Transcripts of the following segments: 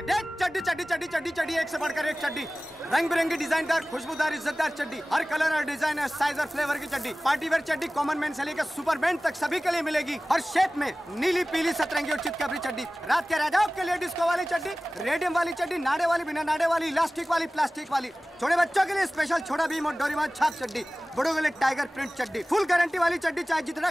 चड्डी चड्डी चड्डी चड्डी चड्डी, एक से बढ़कर एक चड्डी। रंग बिरंगी डिजाइनदार, खुशबूदार, इज्जतदार चड्डी। हर कलर और डिज़ाइन और साइज़ और फ्लेवर की चड्डी। पार्टी वेयर चड्डी कॉमन मैन से लेकर सुपरमैन तक सभी के लिए मिलेगी। हर शेप में नीली, पीली, सतरंगी और चितकबरी चड्डी। रात के राजाओं के लिए डिस्को वाली चड्डी रेडियम वाली चड्डी, नाड़े वाली, बिना नाड़े वाली इलास्टिक वाली प्लास्टिक वाली। छोटे बच्चों के लिए स्पेशल छोटा भीम और डोरीमान छाप चड्डी। बड़ों के लिए टाइगर प्रिंट चड्डी। फुल गारंटी वाली चड्डी, चाहे जितना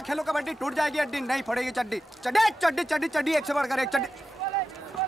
खेलो कबड्डी टूट जाएगी अड्डी नहीं फोड़ेगी चड्डी। चड्डी चड्डी चड्डी चड्डी, एक से बढ़कर एक चड्डी।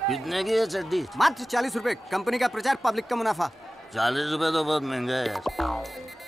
कितने की है चड्डी? मात्र चालीस रूपए। कंपनी का प्रचार पब्लिक का मुनाफा। चालीस रुपए तो बहुत महँगा है यार।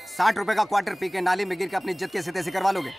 साठ रुपए का क्वार्टर पी के नाली में गिर के अपनी इज़्ज़त कैसे तैसे करवा लोगे।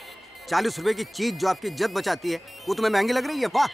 चालीस रुपए की चीज़ जो आपकी इज़्ज़त बचाती है वो तुम्हें महँगी लग रही है? वाह!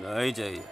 नहीं चाहिए।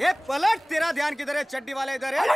ए पलट तेरा ध्यान किधर है चड्डी वाले इधर है?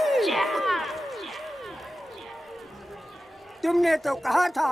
तुमने तो कहा था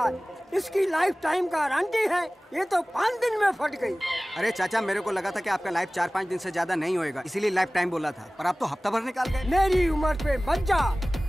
इसकी लाइफ टाइम का गारंटी है। ये तो पाँच दिन में फट गई। अरे चाचा मेरे को लगा था कि आपका लाइफ चार पाँच दिन से ज़्यादा नहीं होएगा। इसीलिए लाइफ टाइम बोला था। पर आप तो हफ़्ता भर निकाल गए। मेरी उम्र पे मत जा।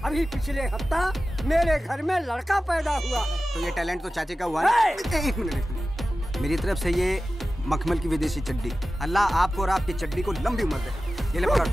अभी पिछले हफ़्ता मेरे घर में लड़का पैदा हुआ है। तो ये टैलेंट तो चाचे का हुआ ना। एक मिनट मेरी तरफ़ से ये मखमल की विदेशी चड्डी। अल्लाह आपको और आपकी चड्डी को लंबी उम्र दे। ये ले पकड़।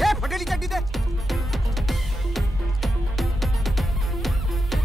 ये फटेली चड्डी दे।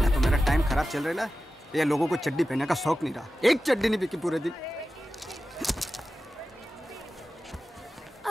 तो मेरा टाइम खराब चल रहा है ये लोगों को चड्डी पहनने का शौक नहीं रहा। एक चड्डी नहीं बिकी पूरे दिन।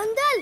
अंकल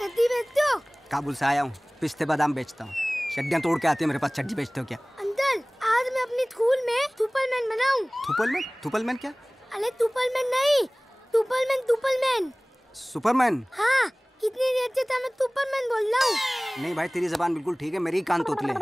बेचते हो? काबुल से आया हूँ। पिस्ते बादाम बेचता हूँ। चड्डियाँ तोड़ के आती है मेरे पास चड्डी बेचते हो क्या? अंकल आज मैं अपनी स्कूल में सुपरमैन बनाऊँ। थुपलमैन? थुपलमैन क्या? अरे सुपरमैन नहीं सुपरमैन सुपरमैन सुपरमैन? हाँ। कितनी देर से था मैं सुपरमैन बोल रहा हूँ। नहीं भाई तेरी जबान बिल्कुल ठीक है मेरी कान तोतले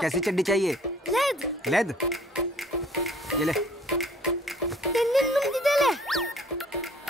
कैसी चड्डी चाहिए? लेद। लेद? ये ले।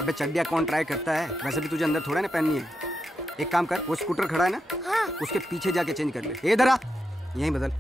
अबे चड्डियाँ कौन ट्राई करता है? वैसे भी तुझे अंदर थोड़ा ना पहननी है। एक काम कर वो स्कूटर खड़ा है ना हाँ। उसके पीछे जाके चेंज कर ले। इधर आ। यहीं बदल।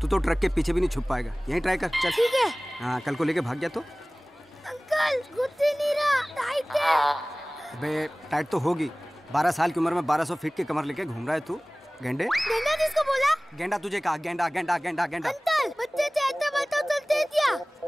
तू तो ट्रक के पीछे भी नहीं छुप पाएगा। यहीं ट्राई कर चल। ठीक है। हाँ कल को लेके भाग गया तो? अंकल गुस्से नहीं रहा। टाइट है। अबे टाइट तो होगी। बारह साल की उम्र में बारह सौ फीट की कमर लेके घूम रहा है तू। गेंडे? गेंडा किसको बोला? गेंडा तुझे कहा? गेंडा गेंडा गेंडा गेंडा। अंकल बच्चे चलते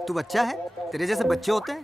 तू बच्चा है? तेरे जैसे बच्चे होते हैं?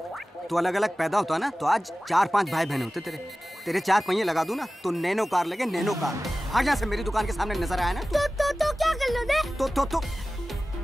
तू अलग अलग पैदा होता ना तो आज चार पाँच भाई बहन होते तेरे। तेरे चार पहिए लगा दूँ ना तो नैनो कार लगे नैनो कार। भाग यहाँ से मेरी दुकान के सामने नज़र आया ना तू। तो तो क्या कर लो दे तो तो तो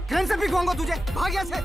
क्रेन से भिगवाऊँगा तुझे। भाग यहाँ से।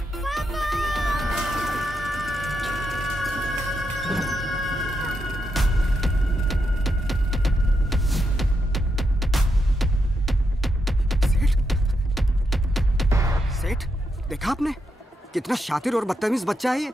कितना शातिर और बदतमीज बच्चा है ये।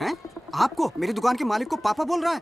हैं? आपको मेरी दुकान के मालिक को पापा बोल रहा है।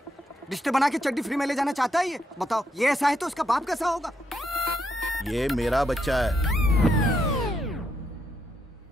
रिश्ते बना के चड्डी फ्री में ले जाना चाहता है ये। बताओ ये ऐसा है तो उसका बाप कैसा होगा? ये मेरा बच्चा है।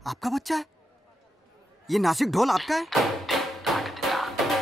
आपका बच्चा है? ये नासिक ढोल आपका है?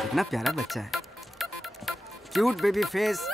कितना प्यारा बच्चा है। क्यूट बेबी फेस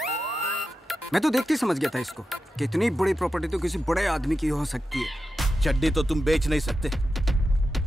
मैं तो देखते ही समझ गया था इसको कितनी बड़ी प्रॉपर्टी तो किसी बड़े आदमी की हो सकती है। चड्डी तो तुम बेच नहीं सकते।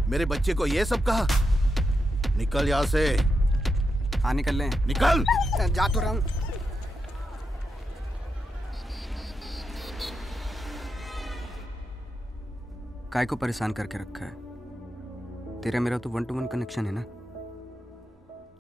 मेरे बच्चे को ये सब कहा। निकल यहाँ से। हाँ निकल लें। निकल! जा तो रहा हूँ। काय को परेशान करके रखा है? तेरा मेरा तो वन टू वन कनेक्शन है ना?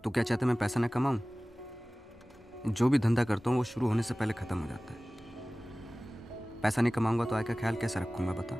तो क्या चाहता मैं पैसा ना कमाऊं? जो भी धंधा करता हूँ वो शुरू होने से पहले ख़त्म हो जाता है। पैसा नहीं कमाऊँगा तो आय का ख्याल कैसे रखूँगा बता?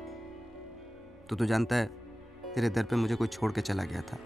तो तू जानता है तेरे दर पे मुझे कोई छोड़ के चला गया था।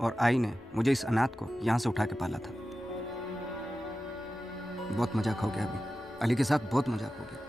और आई ने मुझे इस अनाथ को यहाँ से उठा के पाला था। बहुत मज़ाक हो गया अभी। अली के साथ बहुत मज़ाक हो गया।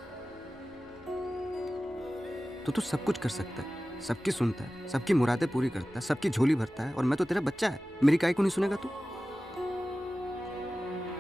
तो तू सब कुछ कर सकता है, सबकी सुनता है, सबकी मुरादें पूरी करता है, सबकी झोली भरता है, और मैं तो तेरा बच्चा है। मेरी काय को नहीं सुनेगा तू?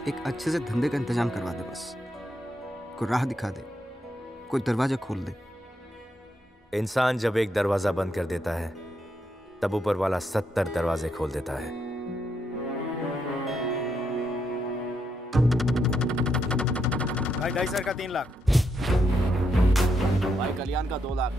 एक अच्छे से धंधे का इंतज़ाम करवा दे बस। कोई राह दिखा दे, कोई दरवाज़ा खोल दे इंसान जब एक दरवाज़ा बंद कर देता है तब ऊपर वाला सत्तर दरवाजे खोल देता है। भाई ढाई सर का तीन लाख। भाई कल्याण का दो लाख।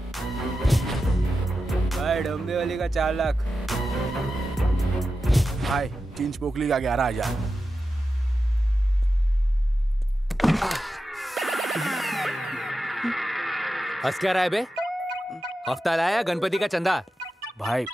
भाई डोंबे वाली का चार लाख। भाई चिंच पोखली का ग्यारह हज़ार। हंस क्या रहा है बे? हफ़्ता लाया गणपति का चंदा। भाई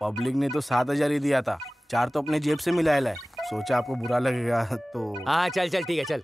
पब्लिक ने तो सात हज़ार ही दिया था। चार तो अपने जेब से मिलाया है सोचा आपको बुरा लगेगा तो हाँ चल चल ठीक है चल।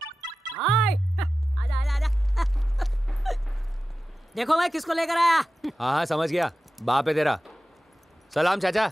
हाय आजा देखो मैं किसको लेकर आया? हाँ हाँ समझ गया। बाप है तेरा। सलाम चाचा।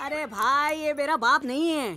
अरे भाई ये मेरा बाप नहीं है।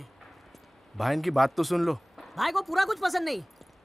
भाई इनकी बात तो सुन लो। भाई को पूरा कुछ पसंद नहीं।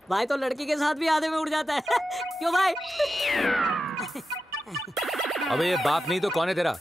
भाई तो लड़की के साथ भी आधे में उड़ जाता है। क्यों भाई? अबे ये बाप नहीं तो कौन है तेरा?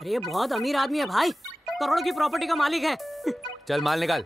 अरे ये बहुत अमीर आदमी है भाई। करोड़ों की प्रॉपर्टी का मालिक है। चल माल निकाल।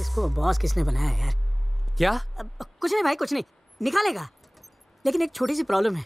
इसको बॉस किसने बनाया यार? क्या? अब, कुछ नहीं भाई कुछ नहीं। निकालेगा। लेकिन एक छोटी सी प्रॉब्लम है।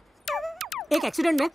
एक एक्सीडेंट में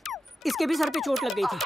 इसके भी सर पे चोट लग गई थी।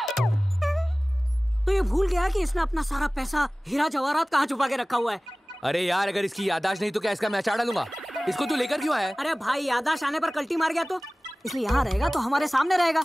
तो ये भूल गया कि इसने अपना सारा पैसा हीरा जवाहरात कहाँ छुपा के रखा हुआ है। अरे यार अगर इसकी यादाश्त नहीं तो क्या इसका मैं चाड़ा लूँगा इसको तू लेकर क्यों आया? अरे भाई यादाश्त आने पर कल्टी मार गया तो। इसलिए यहाँ रहेगा तो हमारे सामने रहेगा।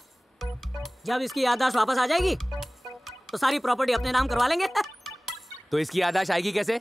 जब इसकी यादाश्त वापस आ जाएगी तो सारी प्रॉपर्टी अपने नाम करवा लेंगे। तो इसकी यादाश्त आएगी कैसे?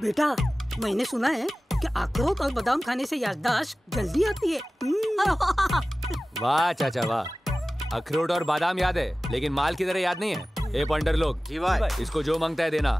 बेटा मैंने सुना है कि अखरोट और बादाम खाने से याददाश्त जल्दी आती है। वाह चाचा वाह। अखरोट और बादाम याद है लेकिन माल की तरह याद नहीं है। ए पंडर लोग। जी भाई। इसको जो माँगता है देना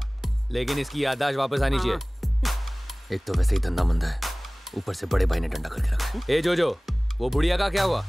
लेकिन इसकी याददाश्त वापस आनी चाहिए। एक तो वैसे ही धंधा मंदा है। ऊपर से बड़े भाई ने डंडा करके रखा ए जो जो वो बुढ़िया का क्या हुआ?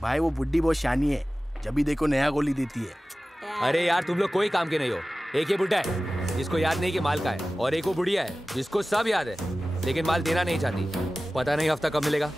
भाई वो बुढ़ी बहुत शानी है। जब भी देखो नया गोली देती है। अरे यार तुम लोग कोई काम के नहीं हो। एक ये बुढ़ा है जिसको याद नहीं कि माल का है और एक वो बुढ़िया है जिसको सब याद है लेकिन माल देना नहीं चाहती। पता नहीं हफ़्ता कब मिलेगा।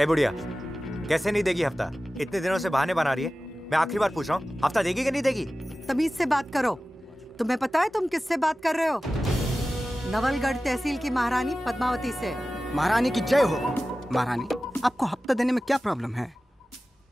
ए बुढ़िया कैसे नहीं देगी हफ़्ता? इतने दिनों से बहाने बना रही है। मैं आखिरी बार पूछ रहा हूँ हफ़्ता देगी कि नहीं देगी? तमीज से बात करो। तुम्हें पता है तुम किससे बात कर रहे हो? नवलगढ़ तहसील की महारानी पद्मावती से। महारानी की जय हो। महारानी आपको हफ़्ता देने में क्या प्रॉब्लम है?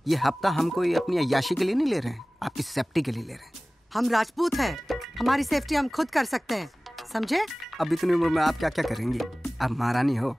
ये हफ़्ता हम कोई अपनी अयाशी के लिए नहीं ले रहे हैं आपकी सेफ्टी के लिए ले रहे हैं। हम राजपूत हैं। हमारी सेफ्टी हम खुद कर सकते हैं। समझे? अब इतनी उम्र में आप क्या क्या करेंगी? आप महारानी हो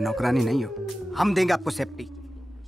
नौकरानी नहीं हो। हम देंगे आपको सेफ्टी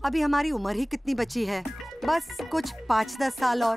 अभी हमारी उम्र ही कितनी बची है? बस कुछ पाँच दस साल और।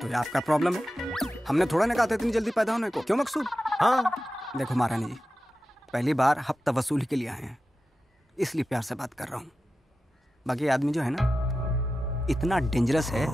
तो ये आपका प्रॉब्लम है। हमने थोड़ा ना कहा था इतनी जल्दी पैदा होने को। क्यों मकसूद? हाँ। देखो महारानी जी पहली बार हफ़्ता वसूली के लिए आए हैं। इसलिए प्यार से बात कर रहा हूँ। बाकी आदमी जो है ना इतना डेंजरस है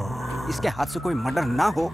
इसके हाथ से कोई मर्डर ना हो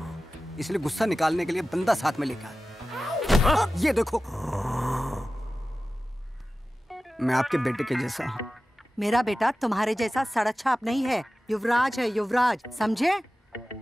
इसलिए गुस्सा निकालने के लिए बंदा साथ में लेकर आया ये देखो। मैं आपके बेटे के जैसा हूँ। मेरा बेटा तुम्हारे जैसा सड़क छाप नहीं है। युवराज है युवराज समझे?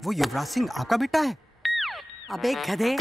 वो युवराज सिंह आपका बेटा है? अबे गधे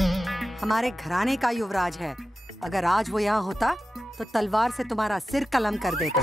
हमारे घराने का युवराज है। अगर आज वो यहाँ होता तो तलवार से तुम्हारा सिर कलम कर देता।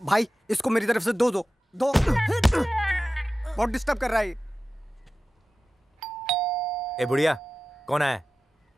भाई इसको मेरी तरफ़ से दो दो दो। बहुत डिस्टर्ब कर रहा है ए बुढ़िया कौन है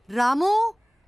रामू?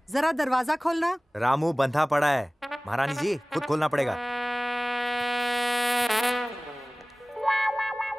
जरा दरवाज़ा खोलना। रामू बंधा पड़ा है। महारानी जी खुद खोलना पड़ेगा।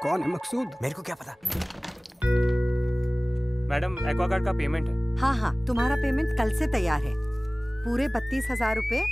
कौन है मकसूद? मेरे को क्या पता? मैडम एक्वागार्ड का पेमेंट है। हाँ हाँ तुम्हारा पेमेंट कल से तैयार है। पूरे बत्तीस हज़ार रूपए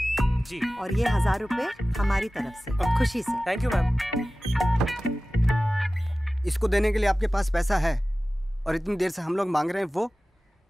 जी। और ये हज़ार रुपए हमारी तरफ़ से। खुशी से। थैंक यू मैम इसको देने के लिए आपके पास पैसा है और इतनी देर से हम लोग मांग रहे हैं वो।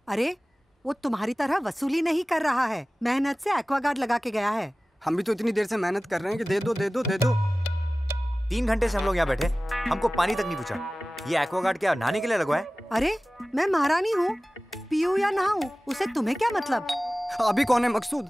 अरे वो तुम्हारी तरह वसूली नहीं कर रहा है। मेहनत से एक्वागार्ड लगा के गया है। हम भी तो इतनी देर से मेहनत कर रहे हैं कि दे दो दे दो दे दो। तीन घंटे से हम लोग यहाँ बैठे हमको पानी तक नहीं पूछा। ये एक्वागार्ड क्या नहाने के लिए लगवाए अरे मैं महारानी हूँ। पीऊ या नहाऊं उसे तुम्हें क्या मतलब? अभी कौन है मकसूद?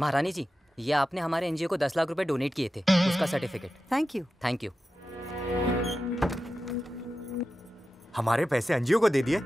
महारानी जी ये आपने हमारे एनजीओ को दस लाख रुपए डोनेट किए थे। उसका certificate thank you thank you हमारे पैसे एनजीओ को दे दिए?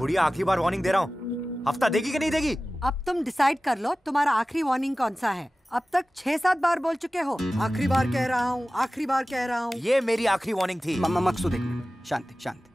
बुढ़िया आखिरी बार वार्निंग दे रहा हूँ। हफ़्ता देगी कि नहीं देगी? अब तुम डिसाइड कर लो तुम्हारा आखिरी वार्निंग कौन सा है? अब तक छह सात बार बोल चुके हो। आखिरी बार कह रहा हूँ आखिरी बार कह रहा हूँ। ये मेरी आखिरी वार्निंग थी। मकसूद एक मिनट शांति शांति।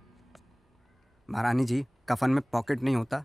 महारानी जी कफन में पॉकेट नहीं होता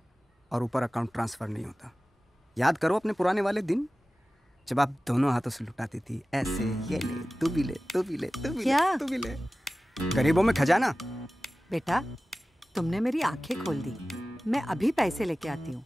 और ऊपर अकाउंट ट्रांसफ़र नहीं होता। याद करो अपने पुराने वाले दिन जब आप दोनों हाथों से लुटाती थी। ऐसे ये ले तू भी ले तू भी ले तू भी ले तू भी ले। गरीबों में खजाना? बेटा तुमने मेरी आँखें खोल दी। मैं अभी पैसे लेके आती हूँ।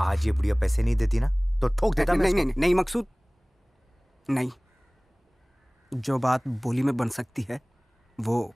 आज ये बुढ़िया पैसे नहीं देती ना? तो ठोक देता मैं नहीं नहीं नहीं नहीं मकसूद। नहीं। जो बात बोली में बन सकती है वो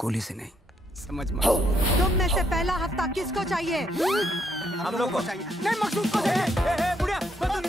गोली से नहीं। समझ में तुम में से पहला हफ़्ता किसको चाहिए? हम लोग को चाहिए। नहीं मकसूद को चाहिए। बुढ़िया और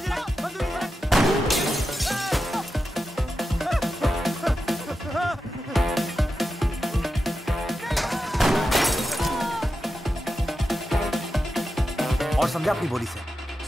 समझा अपनी बोली से।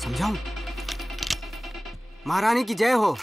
समझाऊ? महारानी की जय हो।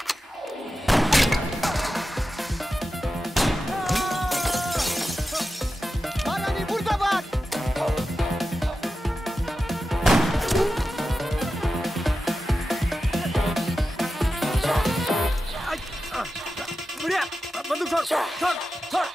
बंदूक छोड़ छोड़ छोड़ छोड़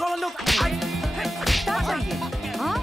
बंदूक। हफ़्ता चाहिए? हाँ?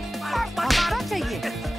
चाहिए?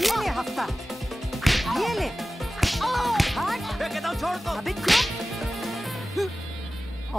ये हफ़्ता ये ले छोड़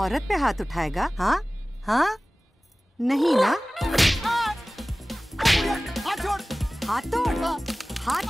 औरत पे हाथ उठाएगा हाँ? हाँ? नहीं ना? हाथ तोड़। हाथ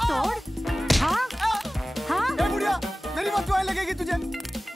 तोड़। हाँ? हाँ? बुढ़िया मेरी दुआएँ लगेगी तुझे।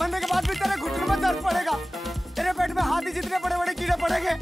मरने के बाद भी तेरे घुटनों में दर्द पड़ेगा। तेरे पेट में हाथी जितने बड़े बड़े कीड़े पड़ेंगे,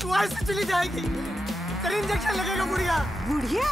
तू ऐसे चली जाएगी। तेरे इंजेक्शन लगेगा बुढ़िया बुढ़िया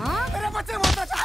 हाँ? मेरे बच्चे बहुत अच्छा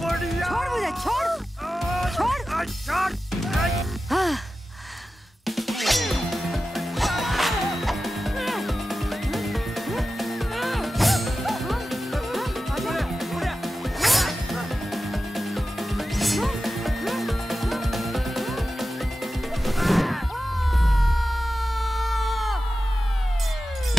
बुढ़िया छोड़ मुझे छोड़। छोड़। छोड़।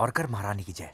और कर महारानी की जय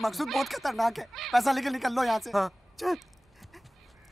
मकसूद बहुत खतरनाक है। पैसा लेके निकल लो यहाँ से। चल।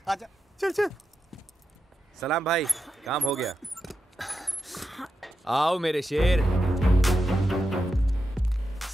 आजा। चल चल। सलाम भाई काम हो गया। आओ मेरे शेर।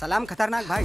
सलाम खतरनाक भाई।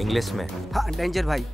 इंग्लिश में। हाँ डेंजर भाई।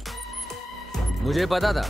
मुझे पता था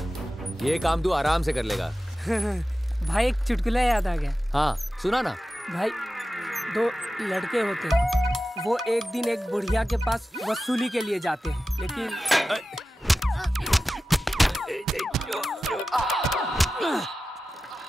ये काम तू आराम से कर लेगा। भाई एक चुटकुला याद आ गया। हाँ। सुना ना? भाई दो लड़के होते हैं। वो एक दिन एक बुढ़िया के पास वसूली के लिए जाते हैं लेकिन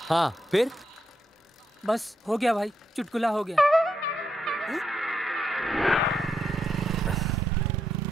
हाँ फिर? बस हो गया भाई चुटकुला हो गया।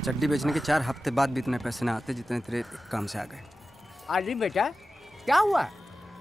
चड्डी बेचने के चार हफ़्ते बाद भी इतने पैसे ना आते जितने तेरे काम से आ गए। अरे बेटा क्या हुआ?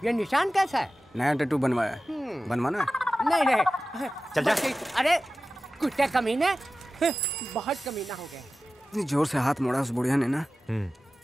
ये निशान कैसा है? नया टैटू बनवाया है। बनवाना है नहीं नहीं। चल जा। अरे कुत्ते कमीने। बहुत कमीना हो गया। इतनी ज़ोर से हाथ मोड़ा उस बुढ़िया ने ना।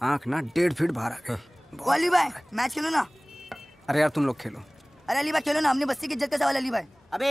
आँख ना डेढ़ फीट बाहर आ गई। अली भाई मैच खेलो ना। अरे यार तुम लोग खेलो। अरे अली भाई खेलो ना। हमने बस्ती की इज़्ज़त का सवाल अली भाई अबे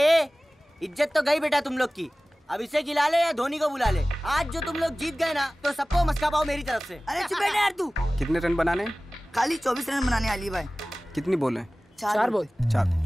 इज़्ज़त तो गई बेटा तुम लोग की। अब इसे खिला ले या धोनी को बुला ले। आज जो तुम लोग जीत गए ना तो सबको मस्का पाओ मेरी तरफ़ से। अरे चुप बैठ यार तू। कितने रन बनाने? खाली चौबीस रन बनाने अली भाई कितनी बोले चार बॉल। चार।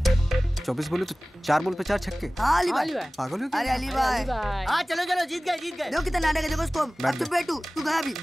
चौबीस बोले तो चार बोल पे चार छक्के। हाँ पागल हो अरे अली भाई हाँ चलो चलो जीत गए जीत गए। देखो कितना नाटक है देखो उसको। अब बैठ बैठू तू गया भी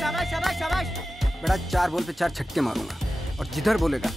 शाबाश शाबाश शाबाश बेटा चार बोल पे चार छक्के मारूँगा। और जिधर बोलेगा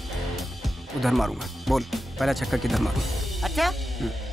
उधर मारूँगा। बोल पहला छक्का किधर मारूँगा अच्छा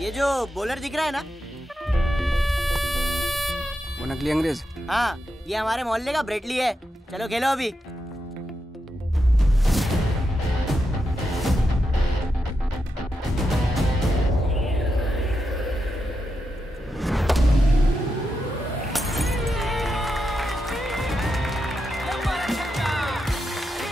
ये जो बॉलर दिख रहा है ना? वो नकली अंग्रेज़? हाँ ये हमारे मोहल्ले का ब्रेटली है। चलो खेलो अभी।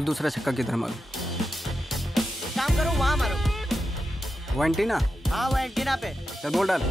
बोल दूसरा छक्का किधर मारूं? काम करो वहाँ मारो। वो एंटीना? हाँ वो एंटीना पे। चल बोल डाल।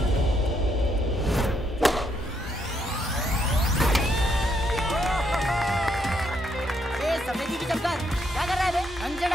सफेदी की चक्कर। क्या कर रहा है बे? ढंग से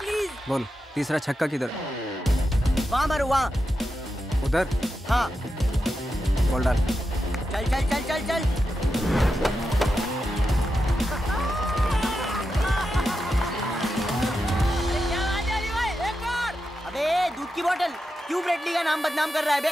प्लीज़ बोल तीसरा छक्का किधर? वहाँ मारो वहाँ। उधर? हाँ। बोल डाल। चल चल चल चल चल। दूध की बोतल क्यों ब्रेडली का नाम बदनाम कर रहा है बे।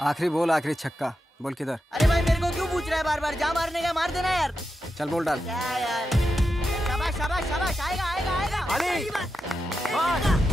आखिरी बोल आखिरी छक्का। बोल किधर? अरे भाई मेरे को क्यों पूछ रहा है बार बार जा मारने का मार देना यार। चल बोल डाल। यार। शाबाश शाबाश शाबाश। आएगा आएगा आएगा। अली!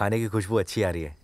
खाने की खुशबू अच्छी आ रही है।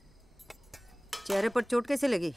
चेहरे पर चोट कैसे लगी?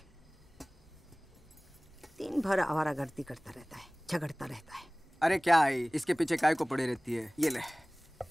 दिन भर आवारा गर्दी करता रहता है झगड़ता रहता है। अरे क्या आई इसके पीछे काय को पड़ी रहती है? ये ले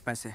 पैसे।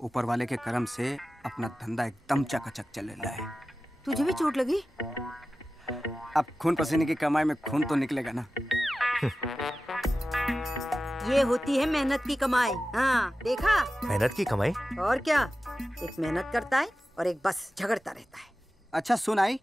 ऊपर वाले के कर्म से अपना धंधा एकदम चकाचक चल रहा है। तुझे भी चोट लगी? अब खून पसीने की कमाई में खून तो निकलेगा ना। ये होती है मेहनत की कमाई। हाँ देखा? मेहनत की कमाई? और क्या? एक मेहनत करता है और एक बस झगड़ता रहता है। अच्छा सुन आई।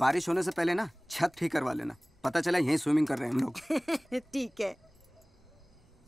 बारिश होने से पहले ना छत ठीक करवा लेना। पता चला यहीं स्विमिंग कर रहे हैं हम लोग। ठीक है।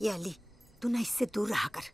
ये अली तू ना इससे दूर रहा कर।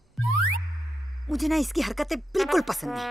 मुझे ना इसकी हरकतें बिल्कुल पसंद नहीं।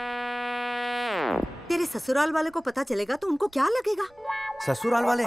तेरे ससुराल वाले को पता चलेगा तो उनको क्या लगेगा? ससुराल वाले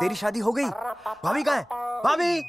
तेरी शादी हो गई? भाभी कहाँ है? भाभी!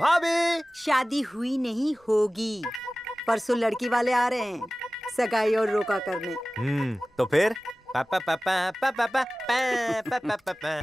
भाभी! शादी हुई नहीं होगी। परसों लड़की वाले आ रहे हैं। सगाई और रोका करने हम्म तो फिर पापा पापा पापा पापा पापा पापा